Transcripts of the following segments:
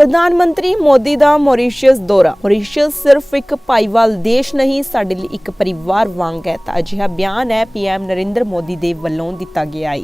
ਪ੍ਰਧਾਨ ਮੰਤਰੀ ਮੋਦੀ ਦਾ ਮੌਰੀਸ਼ੀਅਸ ਦੌਰਾ। ਮੌਰੀਸ਼ੀਅਸ ਸਿਰਫ ਇੱਕ ਭਾਈਵਾਲ ਦੇਸ਼ ਨਹੀਂ, ਸਾਡੇ ਲਈ ਇੱਕ ਪਰਿਵਾਰ ਵਾਂਗ ਹੈ। ਤਾਂ ਅਜਿਹਾ ਬਿਆਨ ਹੈ ਪੀਐਮ ਨਰਿੰਦਰ ਮੋਦੀ ਦੇ ਵੱਲੋਂ ਦਿੱਤਾ ਗਿਆ ਹੈ।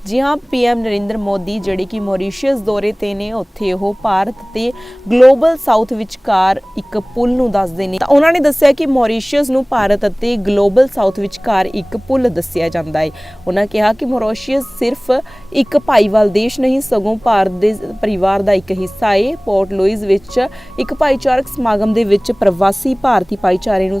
ਜੀ ਹਾਂ ਪੀਐਮ ਨਰਿੰਦਰ ਮੋਦੀ, ਜਿਹੜੇ ਕਿ ਮੌਰੀਸ਼ੀਅਸ ਦੌਰੇ ਤੇ ਨੇ, ਉੱਥੇ ਉਹ ਭਾਰਤ ਤੇ ਗਲੋਬਲ ਸਾਊਥ ਵਿਚਕਾਰ ਇੱਕ ਪੁਲ ਨੂੰ ਦੱਸਦੇ ਨੇ। ਤਾਂ ਉਹਨਾਂ ਨੇ ਦੱਸਿਆ ਕਿ ਮੌਰੀਸ਼ੀਅਸ ਨੂੰ ਭਾਰਤ ਅਤੇ ਗਲੋਬਲ ਸਾਊਥ ਵਿਚਕਾਰ ਇੱਕ ਪੁਲ ਦੱਸਿਆ ਜਾਂਦਾ ਹੈ ਉਹਨਾਂ ਕਿਹਾ ਕਿ ਮੌਰੀਸ਼ੀਅਸ ਸਿਰਫ ਇੱਕ ਭਾਈਵਾਲ ਦੇਸ਼ ਨਹੀਂ, ਸਗੋਂ ਭਾਰਤ ਦੇ ਪਰਿਵਾਰ ਦਾ ਇੱਕ ਹਿੱਸਾ ਹੈ ਪੋਰਟ ਲੂਇਸ ਵਿੱਚ ਇੱਕ ਭਾਈਚਾਰਕ ਸਮਾਗਮ ਦੇ ਵਿੱਚ ਪ੍ਰਵਾਸੀ ਭਾਰਤੀ ਭਾਈਚਾਰੇ ਨੂੰ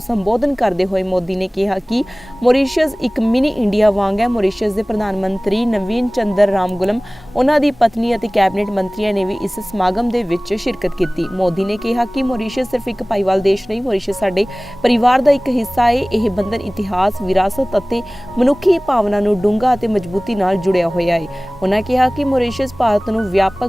ਸੰਬੋਧਨ ਕਰਦੇ ਹੋਏ ਮੋਦੀ ਨੇ ਕਿਹਾ ਕਿ ਮੌਰੀਸ਼ੀਅਸ ਇੱਕ ਮਿਨੀ ਇੰਡੀਆ ਵਾਂਗ ਹੈ। ਮੌਰੀਸ਼ੀਅਸ ਦੇ ਪ੍ਰਧਾਨ ਮੰਤਰੀ ਨਵੀਂ ਨਵੀਨ ਚੰਦਰ ਰਾਮਗੁਲਮ, ਉਹਨਾਂ ਦੀ ਪਤਨੀ ਅਤੇ ਕੈਬਨਿਟ ਮੰਤਰੀਆਂ ਨੇ ਵੀ ਇਸ ਸਮਾਗਮ ਦੇ ਵਿੱਚ ਸ਼ਿਰਕਤ ਕੀਤੀ। ਮੋਦੀ ਨੇ ਕਿਹਾ ਕਿ ਮੌਰੀਸ਼ੀਅਸ ਸਿਰਫ ਇੱਕ ਭਾਈਵਾਲ ਦੇਸ਼ ਨਹੀਂ, ਮੌਰੀਸ਼ੀਅਸ ਸਾਡੇ ਪਰਿਵਾਰ ਦਾ ਇੱਕ ਹਿੱਸਾ ਹੈ ਇਹ ਬੰਧਨ ਇਤਿਹਾਸ, ਵਿਰਾਸਤ ਅਤੇ ਮਨੁੱਖੀ ਭਾਵਨਾ ਨੂੰ ਡੂੰਘਾ ਅਤੇ ਮਜ਼ਬੂਤੀ ਨਾਲ ਜੁੜਿਆ ਹੋਇਆ ਹੈ ਉਹਨਾਂ ਕਿਹਾ ਕਿ ਮੌਰੀਸ਼ੀਅਸ ਭਾਰਤ ਨੂੰ ਵਿਆਪਕ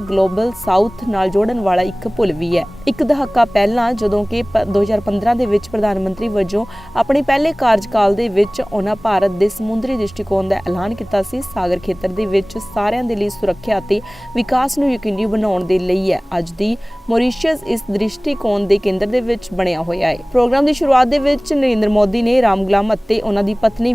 ਗਲੋਬਲ ਸਾਊਥ ਨਾਲ ਜੋੜਨ ਵਾਲਾ ਇੱਕ ਪੁਲ ਵੀ ਹੈ। ਇੱਕ ਦਹਾਕਾ ਪਹਿਲਾਂ ਜਦੋਂ ਕਿ ਪ- 2015 ਦੇ ਵਿੱਚ ਪ੍ਰਧਾਨ ਮੰਤਰੀ ਵਜੋਂ ਆਪਣੇ ਪਹਿਲੇ ਕਾਰਜਕਾਲ ਦੇ ਵਿੱਚ ਉਹਨਾਂ ਭਾਰਤ ਦੇ ਸਮੁੰਦਰੀ ਦ੍ਰਿਸ਼ਟੀਕੋਣ ਦਾ ਐਲਾਨ ਕੀਤਾ ਸੀ। ਸਾਗਰ ਖੇਤਰ ਦੇ ਵਿੱਚ ਸਾਰਿਆਂ ਦੇ ਲਈ ਸੁਰੱਖਿਆ ਅਤੇ ਵਿਕਾਸ ਨੂੰ ਯਕੀਨੀ ਬਣਾਉਣ ਦੇ ਲਈ ਹੈ। ਅੱਜ ਦੀ ਮੌਰੀਸ਼ੀਅਸ ਇਸ ਦ੍ਰਿਸ਼ਟੀਕੋਣ ਦੇ ਕੇਂਦਰ ਦੇ ਵਿੱਚ ਬਣਿਆ ਹੋਇਆ ਹੈ। ਪ੍ਰੋਗਰਾਮ ਦੀ ਸ਼ੁਰੂਆਤ ਦੇ ਵਿੱਚ ਨਰਿੰਦਰ ਮੋਦੀ ਨੇ ਰਾਮਗੁਲਾਮ ਅਤੇ ਉਹਨਾਂ ਦੀ ਪਤਨੀ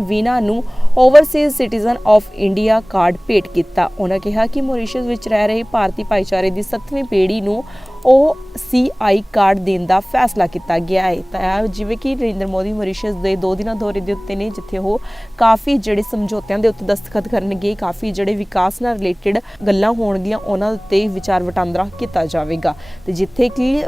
ਵੀਨਾ ਨੂੰ overseas citizen of India card ਭੇਟ ਕੀਤਾ। ਉਹਨਾਂ ਕਿਹਾ ਕਿ ਮੌਰੀਸ਼ੀਅਸ ਵਿੱਚ ਰਹਿ ਰਹੇ ਭਾਰਤੀ ਭਾਈਚਾਰੇ ਦੀ 7ਵੀਂ ਪੀੜ੍ਹੀ ਨੂੰ ਉਹ ਸੀਆਈ ਕਾਰਡ ਦੇਣ ਦਾ ਫੈਸਲਾ ਕੀਤਾ ਗਿਆ ਹੈ। ਤਾਂ ਜਿਵੇਂ ਕਿ ਨਰਿੰਦਰ ਮੋਦੀ ਮੌਰੀਸ਼ੀਅਸ ਦੇ 2 ਦਿਨਾਂ ਦੌਰੇ ਦੇ ਉੱਤੇ ਨੇ, ਜਿੱਥੇ ਉਹ ਕਾਫੀ ਜਿਹੜੇ ਸਮਝੌਤਿਆਂ ਦੇ ਉੱਤੇ ਦਸਤਖਤ ਕਰਨਗੇ, ਕਾਫੀ ਜਿਹੜੇ ਵਿਕਾਸ ਨਾਲ ਰਿਲੇਟਡ ਗੱਲਾਂ ਹੋਣਗੀਆਂ, ਉਹਨਾਂ ਉੱਤੇ ਵਿਚਾਰ ਵਟਾਂਦਰਾ ਕੀਤਾ ਜਾਵੇਗਾ। ਤੇ ਜਿੱਥੇ ਕਿ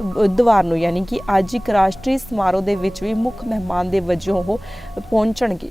ਬੁੱਧਵਾਰ ਨੂੰ ਯਾਨੀ ਕਿ ਅੱਜ ਇੱਕ ਰਾਸ਼ਟਰੀ ਸਮਾਰੋਹ ਦੇ ਵਿੱਚ ਵੀ ਮੁੱਖ ਮਹਿਮਾਨ ਦੇ ਵਜੋਂ ਉਹ ਪਹੁੰਚਣਗੇ।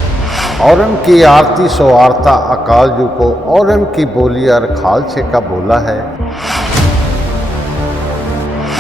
ਔਰੰਗ ਕੀ ਆਰਤੀ ਸੋ ਆਰਤਾ ਅਕਾਲ ਜੂ ਕੋ ਔਰਮ ਕੀ ਬੋਲੀ ਅਰ ਖਾਲਸੇ ਕਾ ਬੋਲਾ ਹੈ।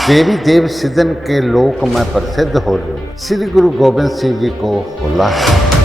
देवी देव सिदन के लोक में प्रसिद्ध हो श्री गुरु गोविंद सिंह जी को होला है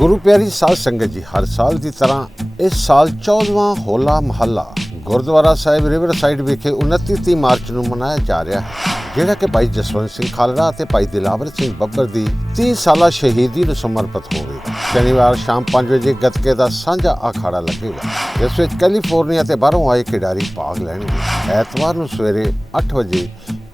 ਗੁਰੂ ਪਿਆਰੀ ਸਾਧ ਸੰਗਤ ਜੀ ਹਰ ਸਾਲ ਦੀ ਤਰ੍ਹਾਂ ਇਸ ਸਾਲ 14ਵਾਂ ਹੋਲਾ ਮਹੱਲਾ ਗੁਰਦੁਆਰਾ ਸਾਹਿਬ ਰਿਵਰ ਸਾਈਡ ਵਿਖੇ 29 30 ਮਾਰਚ ਨੂੰ ਮਨਾਇਆ ਜਾ ਰਿਹਾ ਹੈ, ਜਿਹੜਾ ਕਿ ਭਾਈ ਜਸਵੰਤ ਸਿੰਘ ਖਾਲੜਾ ਅਤੇ ਭਾਈ ਦਿਲਾਵਰ ਸਿੰਘ ਬੱਬਰ ਦੀ 30 ਸਾਲਾ ਸ਼ਹੀਦੀ ਨੂੰ ਸਮਰਪਿਤ ਹੋਵੇਗਾ। ਸ਼ਨੀਵਾਰ ਸ਼ਾਮ 5 ਵਜੇ ਗੱਤਕੇ ਦਾ ਸਾਂਝਾ ਅਖਾੜਾ ਲੱਗੇਗਾ, ਜਿਸ ਵਿੱਚ ਕੈਲੀਫੋਰਨੀਆ ਤੇ ਬਾਹਰੋਂ ਆਏ ਖਿਡਾਰੀ ਭਾਗ ਲੈਣਗੇ। ਐਤਵਾਰ ਨੂੰ ਸਵੇਰੇ 8 ਵਜੇ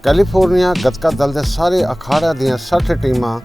ਕੈਲੀਫੋਰਨੀਆ ਗੱਤਕਾ ਦਲ ਦੇ ਸਾਰੇ ਅਖਾੜਿਆਂ ਦੀਆਂ 60 ਟੀਮਾਂ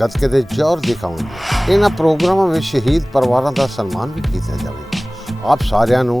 ਗੱਤਕੇ ਦੇ ਜ਼ੋਰ ਦਿਖਾਉਣਗੇ ਇਹਨਾਂ ਪ੍ਰੋਗਰਾਮਾਂ ਵਿੱਚ ਸ਼ਹੀਦ ਪਰਿਵਾਰਾਂ ਦਾ ਸਨਮਾਨ ਵੀ ਕੀਤਾ ਜਾਵੇਗਾ। ਆਪ ਸਾਰਿਆਂ ਨੂੰ